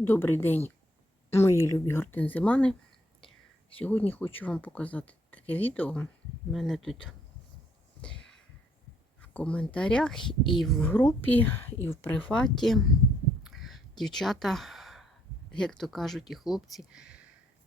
Добрий день, мої любі гортензимани. Сьогодні хочу вам показати таке відео. У мене тут в коментарях і в групі, і в приваті дівчата, як то кажуть, і хлопці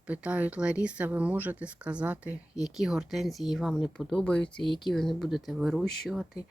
питають Ларіса, ви можете сказати, які гортензії вам не подобаються, які ви не будете вирощувати.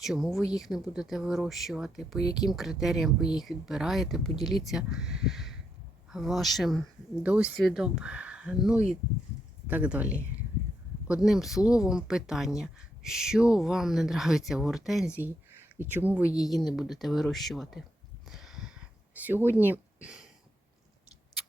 Чому ви їх не будете вирощувати? По яким критеріям ви їх відбираєте? Поділіться вашим досвідом, ну і так далі. Одним словом, питання, що вам не подобається в гортензії і чому ви її не будете вирощувати? Сьогодні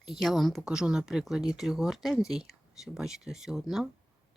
я вам покажу на прикладі трьох гортензій. Ось бачите, ось одна,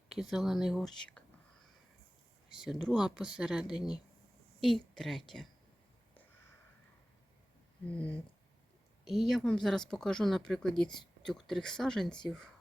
такий зелений горщик. Ось друга посередині і третя. М, І я вам зараз покажу на прикладі цих трьох саджанців.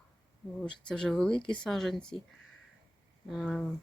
Ось Це вже великі саджанці. Е,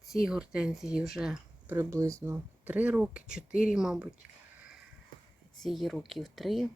Ці гортензії вже приблизно 3 роки, 4, мабуть. Ці років 3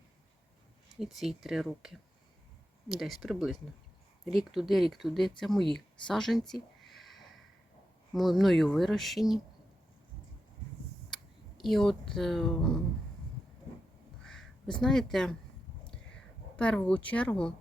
і ці 3 роки. Десь приблизно. Рік туди, рік туди. Це мої саджанці мною вирощені. І от, е, ви знаєте, в першу чергу,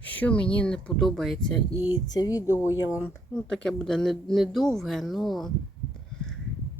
що мені не подобається, і це відео я вам, ну, таке буде недовге, але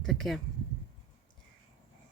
таке,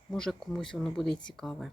може комусь воно буде цікаве.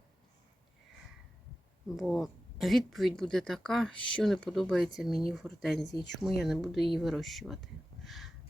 Бо відповідь буде така, що не подобається мені в гортензії, чому я не буду її вирощувати.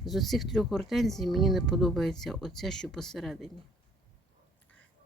З оцих трьох гортензій мені не подобається оця, що посередині.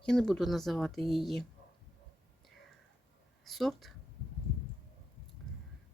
Я не буду називати її сорт.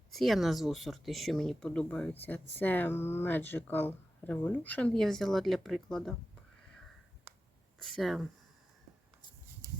Ці я назву сорти, що мені подобаються. Це Magical Revolution, я взяла для прикладу. Це,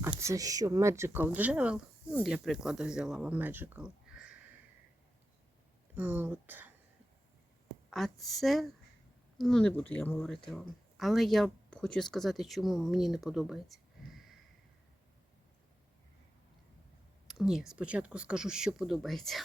а це що? Magical Jewel. Ну, для прикладу взяла вам Magical. От. А це Ну, не буду я говорити вам. Але я хочу сказати, чому мені не подобається. Ні, спочатку скажу, що подобається.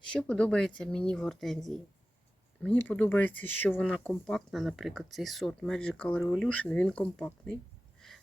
Що подобається мені в гортензії? Мені подобається, що вона компактна, наприклад, цей сорт Magical Revolution, він компактний.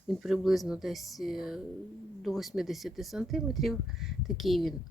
Він приблизно десь е, до 80 см. Такий він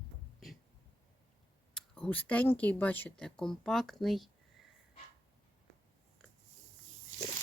густенький, бачите, компактний.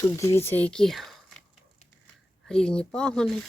Тут дивіться, які рівні пагони.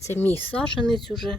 Це мій саженець уже.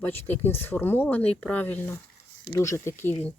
Бачите, як він сформований правильно. Дуже такий він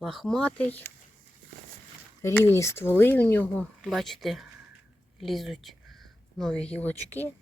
лахматий. Рівні стволи у нього, бачите, лізуть нові гілочки.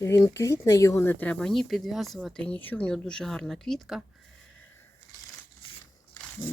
Він квітне, його не треба ні підв'язувати, нічого, в нього дуже гарна квітка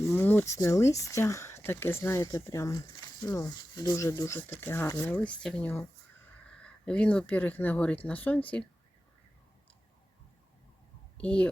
моцне листя, таке, знаєте, прям, ну, дуже-дуже таке гарне листя в нього. Він, во-первых, не горить на сонці. І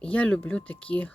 я люблю такі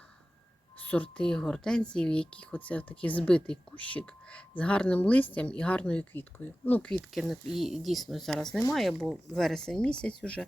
сорти гортензії, в яких оце такий збитий кущик з гарним листям і гарною квіткою. Ну, квітки дійсно зараз немає, бо вересень місяць уже.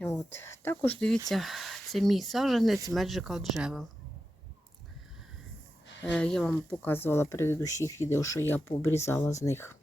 От. Також дивіться, це мій саженець Magical Jewel. Е, я вам показувала в предыдущих відео, що я пообрізала з них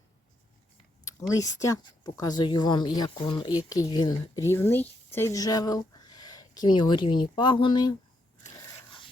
листя. Показую вам, як він, який він рівний, цей джевел, які в нього рівні пагони,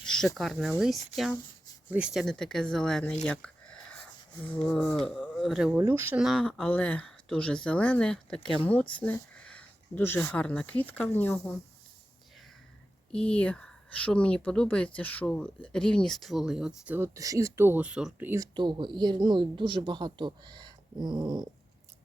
шикарне листя. Листя не таке зелене, як в Revolution, але теж зелене, таке моцне. Дуже гарна квітка в нього. І що мені подобається, що рівні стволи. От, от І в того сорту, і в того. Є ну, дуже багато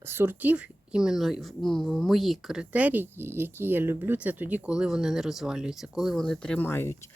сортів, іменно в мої критерії, які я люблю, це тоді, коли вони не розвалюються, коли вони тримають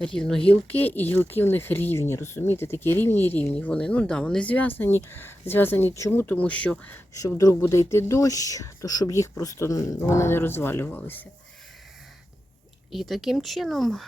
рівно гілки, і гілки в них рівні. Розумієте, такі рівні рівні. Вони ну да, вони зв'язані. Зв'язані чому? Тому що, щоб вдруг буде йти дощ, то щоб їх просто вони не розвалювалися. І таким чином,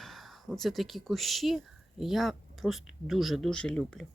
оце такі кущі я просто дуже-дуже люблю.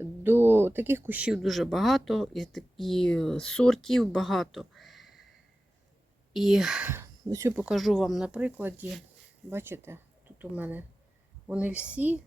До таких кущів дуже багато, і, так- і сортів багато. І ось покажу вам на прикладі. Бачите, тут у мене вони всі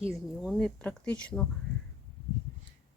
рівні, вони практично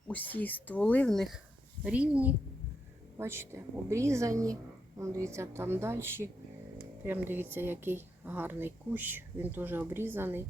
усі стволи в них рівні. Бачите, обрізані. Дивіться, там далі. Прям дивіться, який гарний кущ. Він теж обрізаний.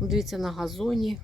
Дивіться, на газоні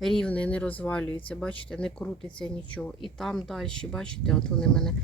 рівний, не розвалюється, бачите, не крутиться нічого. І там далі, бачите, от вони мене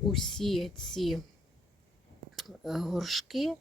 усі ці е, горшки,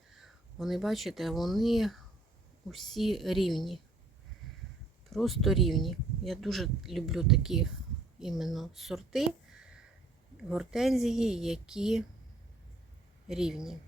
вони, бачите, вони усі рівні. Просто рівні. Я дуже люблю такі іменно сорти гортензії, які рівні.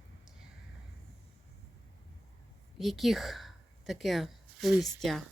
В яких таке листя,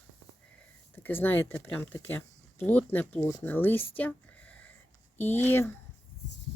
таке, знаєте, прям таке плотне-плотне листя, і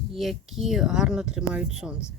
які гарно тримають сонце.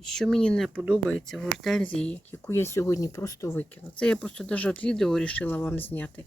Що мені не подобається в гортензії, яку я сьогодні просто викину. Це я просто навіть от відео вирішила вам зняти,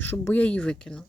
щоб я її викину.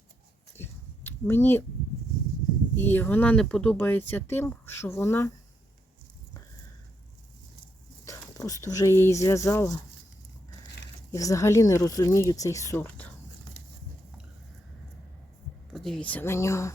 Мені і вона не подобається тим, що вона просто вже її зв'язала і взагалі не розумію цей сорт. Подивіться на нього.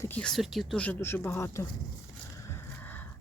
Таких сортів теж дуже багато.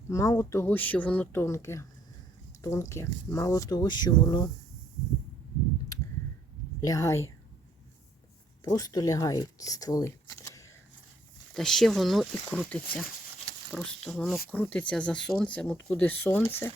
Мало того, що воно тонке. Тонке, мало того, що воно лягає. Просто лягають ці стволи. Та ще воно і крутиться. Просто воно крутиться за сонцем. От куди сонце,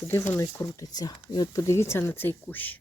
туди воно і крутиться. І от подивіться на цей кущ.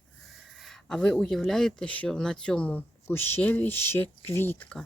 А ви уявляєте, що на цьому кущеві ще квітка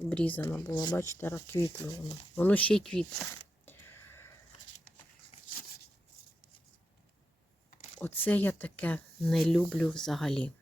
обрізана була. Бачите, розквітло воно. Воно ще й квітне. Оце я таке не люблю взагалі.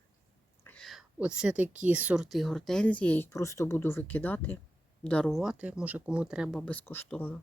Оце такі сорти гортензії, я їх просто буду викидати, дарувати, може кому треба безкоштовно.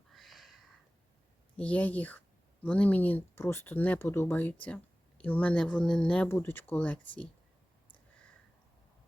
Я їх, вони мені просто не подобаються. І в мене вони не будуть в колекції.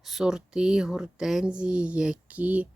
Сорти гортензії, які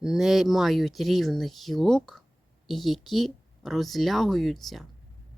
не мають рівних гілок і які розлягуються,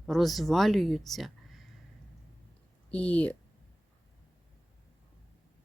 розвалюються. І,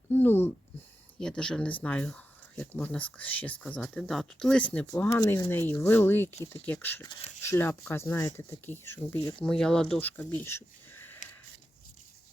ну, я навіть не знаю, як можна ще сказати. Да, тут лист непоганий в неї, великий, такий, як шляпка, знаєте, такий, щоб як моя ладошка більше.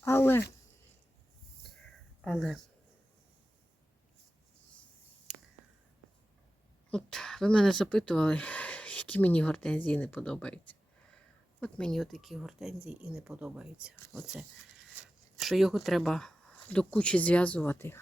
Але, але. От ви мене запитували, які мені гортензії не подобаються. От мені отакі гортензії і не подобаються. Оце. Що його треба до кучі зв'язувати.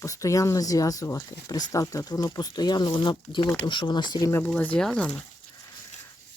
Постоянно зв'язувати. Представте, от воно постійно, воно діло в тому, що вона все время була зв'язана.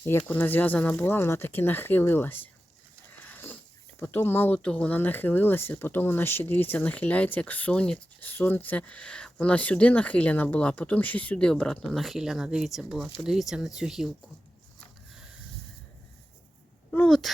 І як вона зв'язана була, вона таки нахилилася. Потім, мало того, вона нахилилася, потім вона ще, дивіться, нахиляється, як сонце. Вона сюди нахиляна була, а потім ще сюди обратно нахиляна. Дивіться, була. Подивіться на цю гілку. Ну от,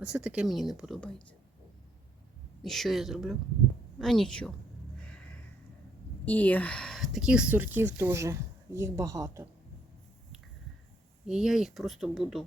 оце таке мені не подобається. І що я зроблю? А нічого. І таких сортів теж, їх багато. І я їх просто буду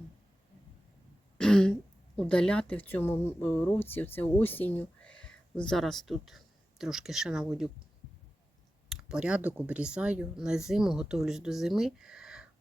удаляти в цьому році, це осінню. Зараз тут трошки ще наводю порядок, обрізаю. На зиму готовлюсь до зими,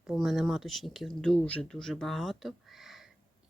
бо в мене маточників дуже-дуже багато.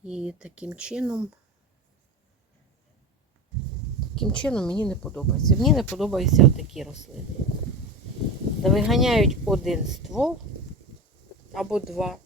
І таким чином, таким чином мені не подобається. Мені не подобаються такі рослини. Виганяють один ствол або два.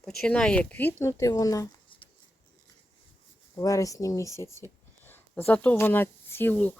Починає квітнути вона у вересні місяці. Зато вона цілу,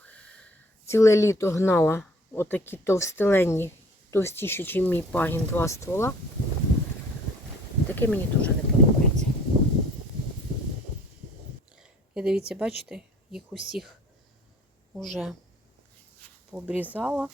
ціле літо гнала отакі товстеленні, товстіші, ніж мій пагін, два ствола. Таке мені дуже не подобається. І дивіться, бачите, їх усіх вже пообрізала.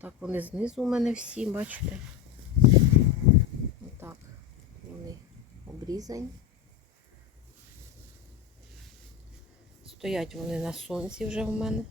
Так вони знизу у мене всі, бачите? Отак вони обрізані. Стоять вони на сонці вже в мене.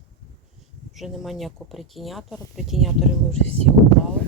Вже нема ніякого притінятора. Притінятори ми вже всі убрали.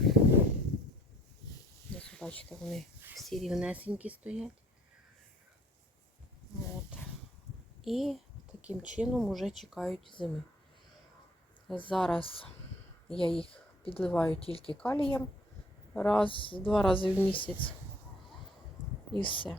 Ось бачите, вони всі рівнесенькі стоять. От. І таким чином вже чекають зими. Зараз я їх підливаю тільки калієм раз, два рази в місяць. І все.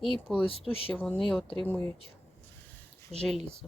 І по листу ще вони отримують желізо.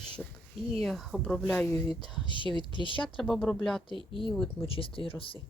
Щоб і обробляю від ще від кліща треба обробляти і від мочистої роси.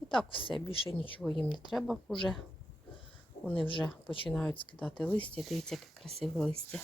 І так все, більше нічого їм не треба вже. Вони вже починають скидати листя. Дивіться, яке красиве листя.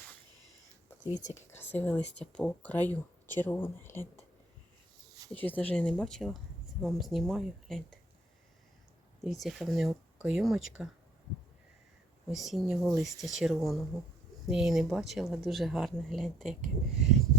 Подивіться, яке красиве листя по краю червоне, гляньте. Я щось навіть не бачила. Це вам знімаю, гляньте. Дивіться, яка в нього кайомочка осіннього листя червоного. Я її не бачила, дуже гарне, гляньте яке.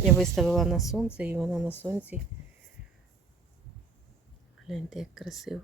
Я виставила на сонце і вона на сонці. Гляньте, як красиво.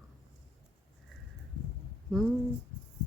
М,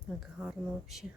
так гарно взагалі.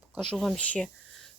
Покажу вам ще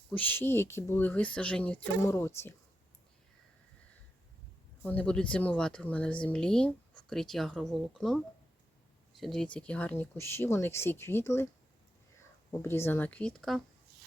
кущі, які були висаджені в цьому році. Вони будуть зимувати в мене в землі, вкриті агроволокном. Ось дивіться, які гарні кущі. Вони всі квітли, обрізана квітка.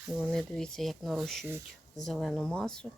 І вони, дивіться, як нарощують зелену масу,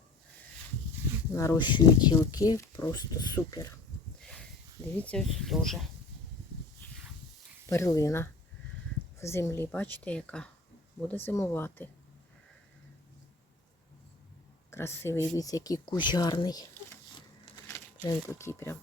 нарощують гілки, просто супер. Дивіться, ось теж перлина в землі. Бачите, яка буде зимувати. Красивий, дивіться, який кущ гарний. Такий прям.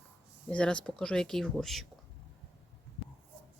І зараз покажу, який в горщику.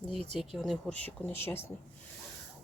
Дивіться, які вони в горщику нещасні.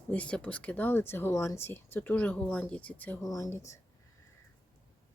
Листя поскидали, це голландці. Це теж голландці, це голландець.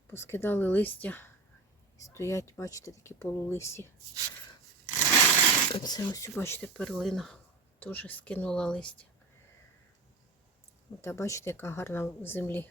Поскидали листя. Стоять, бачите, такі полулисті. Оце ось, бачите, перлина. Теж скинула листя. Та бачите, яка гарна в землі.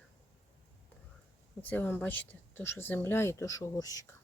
Оце вам бачите, то, що земля і то, що горщика.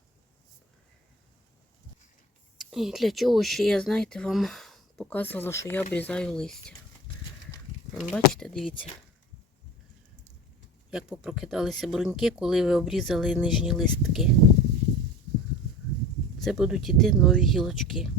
І для чого ще я, знаєте, вам показувала, що я обрізаю листя. Вон, бачите, дивіться, як попрокидалися бруньки, коли ви обрізали нижні листки. Це будуть іти нові гілочки.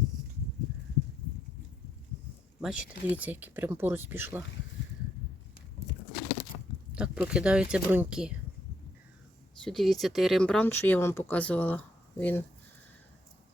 Бачите, дивіться, які прям поруч пішла. Так прокидаються бруньки. Сюди дивіться той рембрандт, що я вам показувала. Він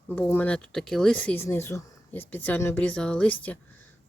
був у мене тут такий лисий знизу. Я спеціально обрізала листя,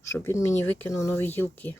щоб він мені викинув нові гілки.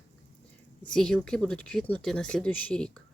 І ці гілки будуть квітнути на слідуючий рік.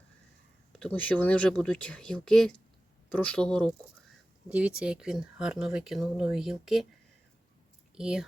Тому що вони вже будуть гілки прошлого року. Дивіться, як він гарно викинув нові гілки. І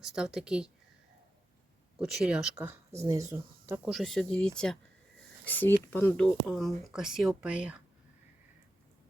став такий кучеряшка знизу. Також ось дивіться світ панду ем, Касіопея.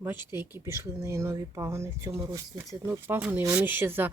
Бачите, які пішли в неї нові пагони в цьому році. Це ну, пагони, вони ще за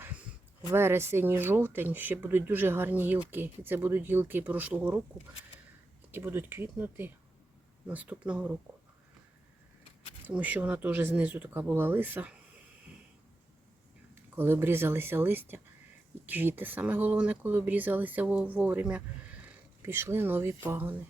вересень і жовтень ще будуть дуже гарні гілки. І це будуть гілки прошлого року, які будуть квітнути наступного року. Тому що вона теж знизу така була лиса. Коли обрізалися листя і квіти, саме головне, коли обрізалися вовремя, пішли нові пагони.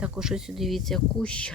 Також ось дивіться кущ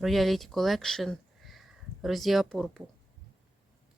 м, Royalty Collection Розія Purple.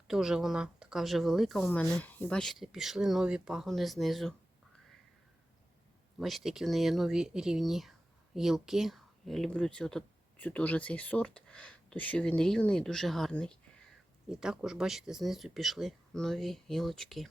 Теж вона така вже велика у мене. І бачите, пішли нові пагони знизу. Бачите, які в неї нові рівні гілки. Я люблю цю, цю теж цей сорт, то що він рівний і дуже гарний. І також, бачите, знизу пішли нові гілочки.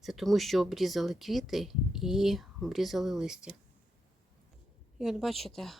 Це тому, що обрізали квіти і обрізали листя. І от бачите,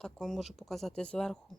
так вам можу показати зверху.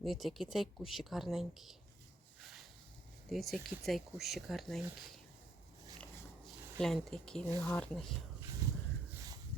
Дивіться, який цей кущик гарненький. Дивіться, який цей кущик гарненький. Гляньте, який він гарний.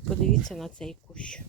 Подивіться на цей кущ.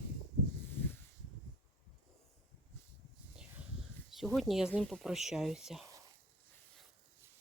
Сьогодні я з ним попрощаюся.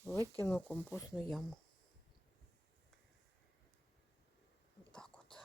Викину компостну яму. Так от.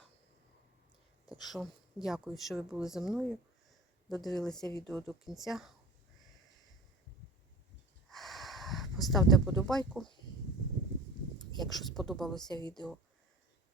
Так що, дякую, що ви були зі мною. Додивилися відео до кінця. Поставте подобайку, якщо сподобалося відео.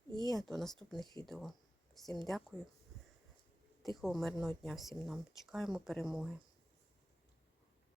І до наступних відео. Всім дякую. Тихого, мирного дня всім нам. Чекаємо перемоги.